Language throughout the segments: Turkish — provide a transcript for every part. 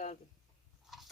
Aldım.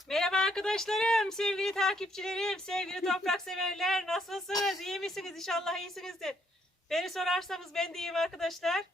Merhaba arkadaşlarım, sevgili takipçilerim, sevgili toprak severler. Nasılsınız? İyi misiniz? İnşallah iyisinizdir. Beni sorarsanız ben de iyiyim arkadaşlar.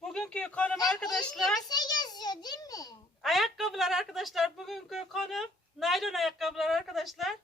Bugünkü konum arkadaşlar, Bir şey yazıyor değil mi? ayakkabılar arkadaşlar. Bugünkü konum naylon ayakkabılar arkadaşlar.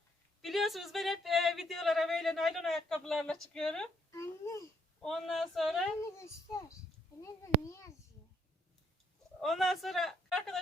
Biliyorsunuz ben hep e, videolara böyle naylon ayakkabılarla çıkıyorum. Anne. Ondan sonra Anne göster. Ne yazıyor? Ondan sonra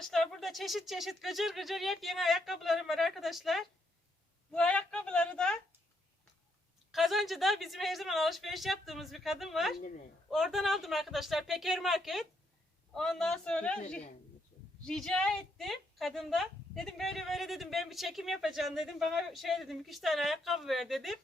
arkadaşlar burada çeşit çeşit gıcır gıcır yepyeni ayakkabılarım var arkadaşlar. Bu ayakkabıları da Kazancı'da bizim her zaman alışveriş yaptığımız bir kadın var. Oradan aldım arkadaşlar Peker Market. Ondan sonra ri- rica ettim kadından. Dedim böyle böyle dedim ben bir çekim yapacağım dedim. Bana şey dedim iki üç tane ayakkabı ver dedim.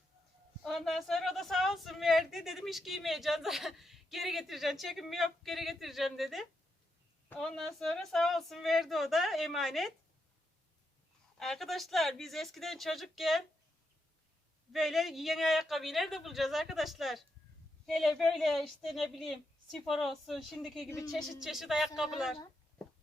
Ondan sonra o da sağ olsun verdi. Dedim hiç giymeyeceğim. geri getireceğim. Çekimi yapıp geri getireceğim dedi. Ondan sonra sağ olsun verdi o da emanet. Arkadaşlar biz eskiden çocukken böyle yeni ayakkabıyı nerede bulacağız arkadaşlar? Hele böyle işte ne bileyim spor olsun şimdiki gibi çeşit çeşit ayakkabılar.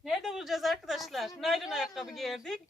Nerede bulacağız arkadaşlar? Naylon ayakkabı giyerdik.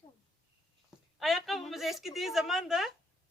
Ayakkabımız eskidiği zaman da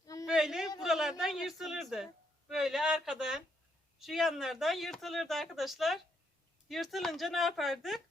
böyle buralardan yırtılırdı. Böyle arkadan şu yanlardan yırtılırdı arkadaşlar. Yırtılınca ne yapardık?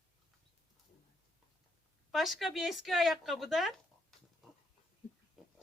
Başka bir eski ayakkabıdan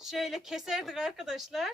şöyle keserdik arkadaşlar.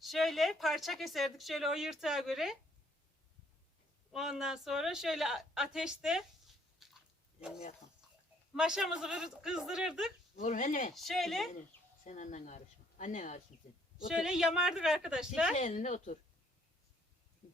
Şöyle parça keserdik şöyle o yırtığa göre. Ondan sonra şöyle ateşte maşamızı kız- kızdırırdık. Vur mi? Şöyle. Sen annen karışma. Annen karışma sen. Otur. Şöyle yamardık arkadaşlar. Çiçeği elinde otur.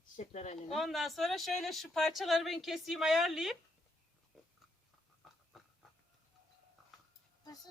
Çiçekler elinde. Ondan sonra şöyle şu parçaları ben keseyim ayarlayayım.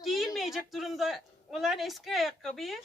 Giyilmeyecek durumda olan eski ayakkabıyı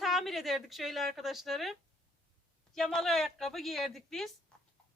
tamir ederdik şöyle arkadaşlarım. Yamalı ayakkabı giyerdik biz.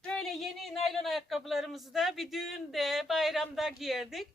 Böyle yeni naylon ayakkabılarımızı da bir düğünde, bayramda giyerdik.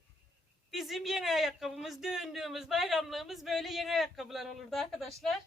Bizim yeni ayakkabımız, düğünlüğümüz, bayramlığımız böyle yeni ayakkabılar olurdu arkadaşlar.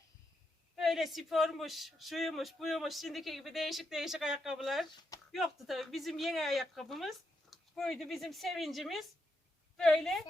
Böyle spormuş, şuymuş, buymuş, şimdiki gibi değişik değişik ayakkabılar yoktu tabii. Bizim yeni ayakkabımız buydu bizim sevincimiz. Böyle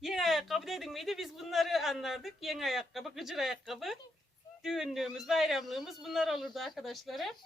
Yeni ayakkabı dedik miydi biz bunları anlardık. Yeni ayakkabı, gıcır ayakkabı. Düğünlüğümüz, bayramlığımız bunlar olurdu arkadaşlarım.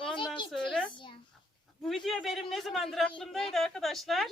Ondan sonra-. Bu video benim ne zamandır aklımdaydı arkadaşlar.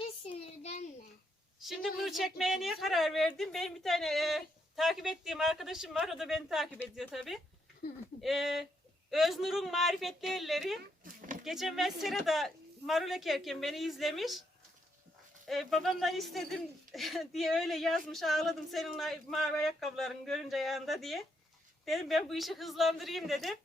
Şimdi bunu çekmeye niye karar verdim? Benim bir tane e, takip ettiğim arkadaşım var. O da beni takip ediyor tabii. E, Öznur'un marifetli elleri. Geçen ben Sera'da marul ekerken beni izlemiş. E, babamdan istedim diye öyle yazmış. Ağladım senin mavi ayakkabıların görünce ayağında diye. Dedim ben bu işi hızlandırayım dedim.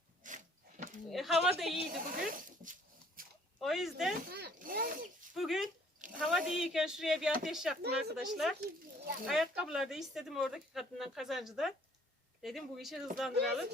E, hava da iyiydi bugün. O yüzden bugün hava da iyiyken şuraya bir ateş yaktım arkadaşlar. Ayakkabıları da istedim oradaki kadından kazancıdan. Dedim bu işi hızlandıralım.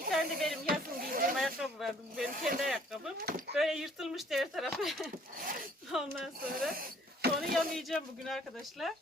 Bir tane de benim yazın giydiğim ayakkabı vardı. Bu benim kendi ayakkabım. Böyle yırtılmıştı her tarafı. Ondan sonra onu yamayacağım bugün arkadaşlar.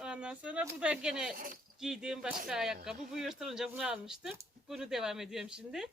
Ondan sonra bu da gene giydiğim başka ayakkabı. Bu yırtılınca bunu almıştım. Bunu devam ediyorum şimdi.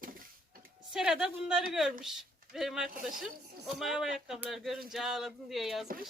Sera da bunları görmüş. Benim arkadaşım. O mavi ayakkabıları görünce ağladım diye yazmış.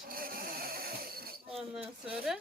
Ondan sonra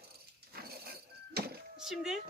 şimdi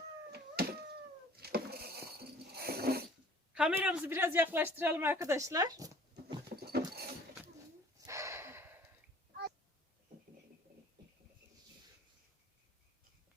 kameramızı biraz yaklaştıralım arkadaşlar.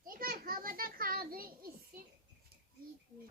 tekrar havada kaldığı için gitmiyor.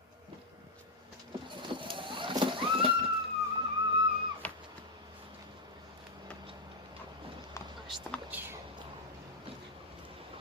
Açtım ki.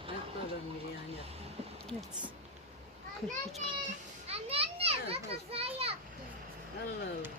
Ayakkabıların biri yani. Evet. Anneanne, anneanne bak kaza yaptı. Allah Allah.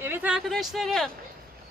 Evet arkadaşlarım.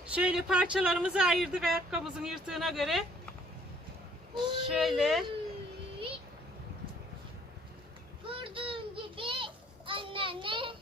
Şöyle parçalarımızı ayırdık ayakkabımızın yırtığına göre. Şöyle. Gördüğün gibi anneanne.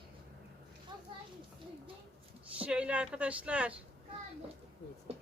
Şöyle arkadaşlar.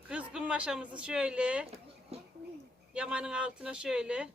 Kızgın maşamızı şöyle. Yamanın altına şöyle.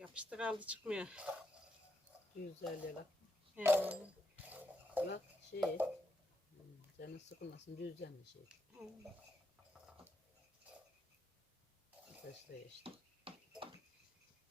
Yapıştı kaldı çıkmıyor. Güzel ya. He. Bak şey. hmm, Canın sıkılmasın düzden bir şey. Taşla işte.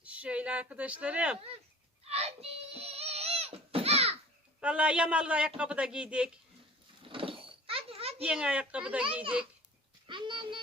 Şöyle arkadaşlarım. Vallahi yamalı ayakkabı da giydik. Hadi hadi. Yeni ayakkabı da giydik. Anneanne.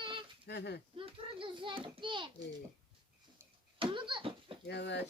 Hı hı, Motoru düzelttim. iyi. Yavaş.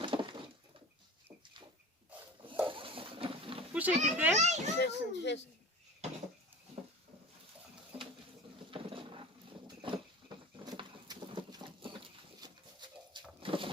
Bu şekilde Düşersin düşersin.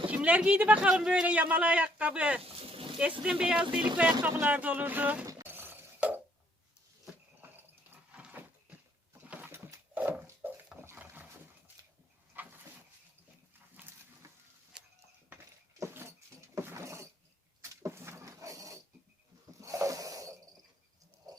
kimler giydi bakalım böyle yamalı ayakkabı. Eskiden beyaz delikli ayakkabılar da olurdu.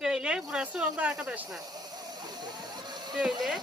Böyle burası oldu arkadaşlar. Böyle.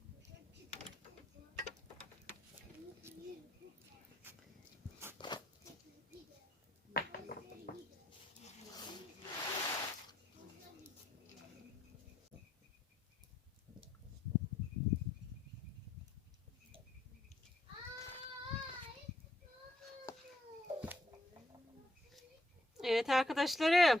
Evet arkadaşlarım.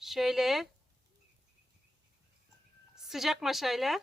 Şöyle sıcak maşayla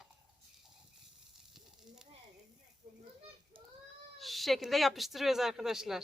şu şekilde yapıştırıyoruz arkadaşlar.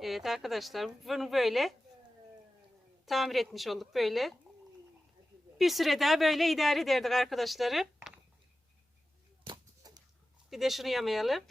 Evet arkadaşlar bunu böyle tamir etmiş olduk böyle. Bir süre daha böyle idare ederdik arkadaşları. Bir de şunu yamayalım.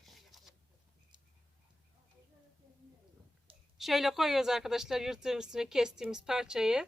Şöyle koyuyoruz arkadaşlar yırtığın üstüne kestiğimiz parçayı.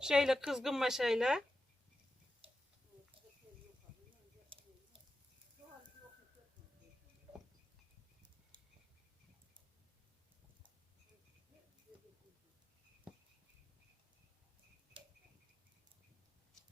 Şöyle kızgın maşayla.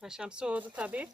Paşam soğudu ne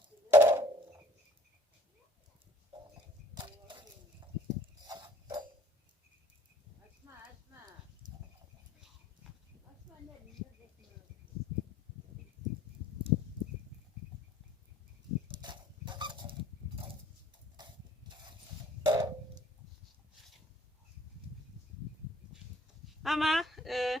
Ama e,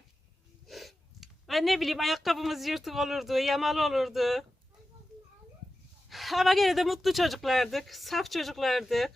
ne bileyim ayakkabımız yırtık olurdu, yamalı olurdu. Ama gene de mutlu çocuklardık, saf çocuklardık.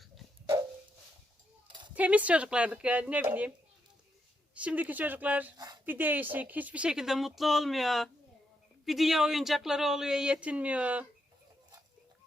Temiz çocuklardık yani ne bileyim. Şimdiki çocuklar bir değişik, hiçbir şekilde mutlu olmuyor. Bir dünya oyuncakları oluyor, yetinmiyor.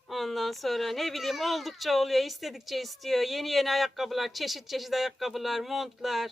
Ondan sonra ne bileyim oldukça oluyor, istedikçe istiyor. Yeni yeni ayakkabılar, çeşit çeşit ayakkabılar, montlar.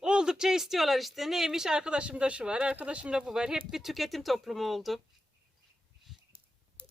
Oldukça istiyorlar işte. Neymiş arkadaşımda şu var, arkadaşımda bu var. Hep bir tüketim toplumu oldu.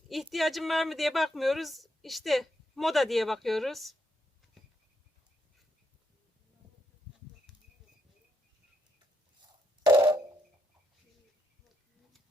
İhtiyacım var mı diye bakmıyoruz. İşte moda diye bakıyoruz.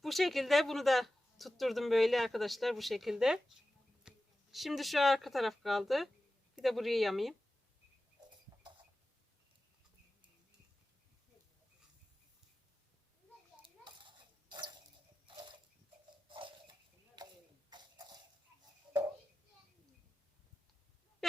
Bu şekilde bunu da tutturdum böyle arkadaşlar bu şekilde. Şimdi şu arka taraf kaldı. Bir de burayı yamayayım.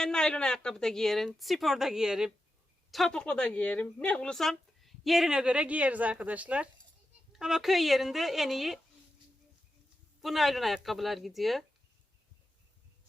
Ben naylon ayakkabı da giyerim, spor da giyerim, topuklu da giyerim. Ne bulursam yerine göre giyeriz arkadaşlar. Ama köy yerinde en iyi bu naylon ayakkabılar gidiyor.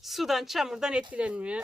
Sudan, çamurdan etkilenmiyor.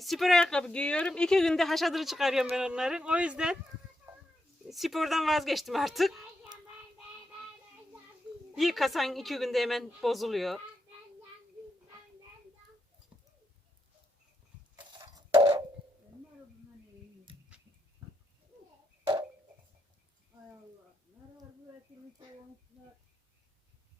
Spor ayakkabı giyiyorum. İki günde haşadırı çıkarıyorum ben onların. O yüzden spordan vazgeçtim artık. Yıkasan iki günde hemen bozuluyor.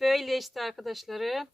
Böyle işte arkadaşları.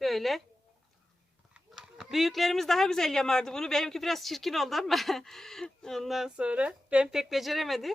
Böyle. Büyüklerimiz daha güzel yamardı bunu. Benimki biraz çirkin oldu ama ondan sonra ben pek beceremedim.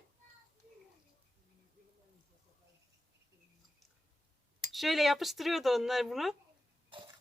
Şöyle yapıştırıyordu onlar bunu.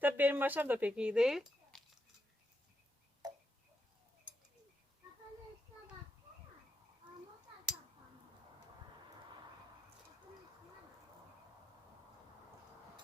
Tabii benim başım da pek iyi değil.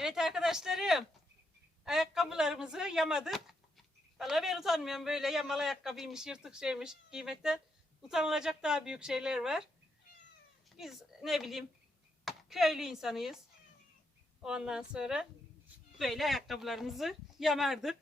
Evet arkadaşlarım. Ayakkabılarımızı yamadık. Valla ben utanmıyorum böyle yamalı ayakkabıymış, yırtık şeymiş giymekten. Utanılacak daha büyük şeyler var. Biz ne bileyim köylü insanıyız. Ondan sonra böyle ayakkabılarımızı yamardık.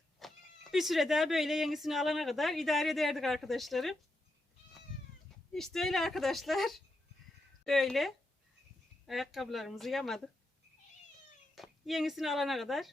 Bir süre daha böyle yenisini alana kadar idare ederdik arkadaşlarım. İşte öyle arkadaşlar. Böyle ayakkabılarımızı yamadık. Yenisini alana kadar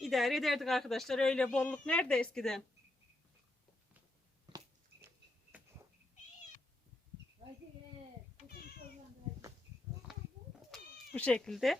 idare ederdik arkadaşlar. Öyle bolluk nerede eskiden? Bu şekilde.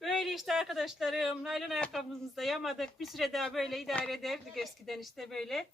Böyle işte arkadaşlarım. Naylon ayakkabımızı da yamadık. Bir süre daha böyle idare ederdik eskiden işte böyle.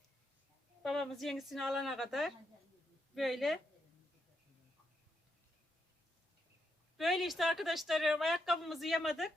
Babamız yenisini alana kadar. Böyle. Böyle işte arkadaşlarım. Ayakkabımızı yamadık.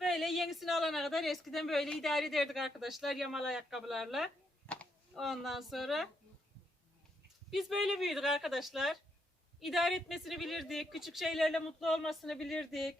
Böyle yenisini alana kadar eskiden böyle idare ederdik arkadaşlar. Yamalı ayakkabılarla. Ondan sonra. Biz böyle büyüdük arkadaşlar. İdare etmesini bilirdik. Küçük şeylerle mutlu olmasını bilirdik.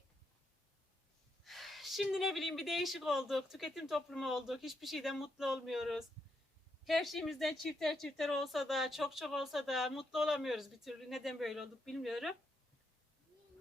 Şimdi ne bileyim bir değişik olduk. Tüketim toplumu olduk. Hiçbir şeyden mutlu olmuyoruz. Her şeyimizden çifter çifter olsa da, çok çok olsa da mutlu olamıyoruz bir türlü. Neden böyle olduk bilmiyorum.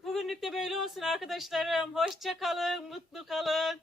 Bugünlük de böyle olsun arkadaşlarım. Hoşça kalın, mutlu kalın.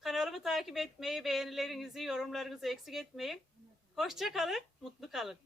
Kanalımı takip etmeyi, beğenilerinizi, yorumlarınızı eksik etmeyin. Hoşça kalın, mutlu kalın.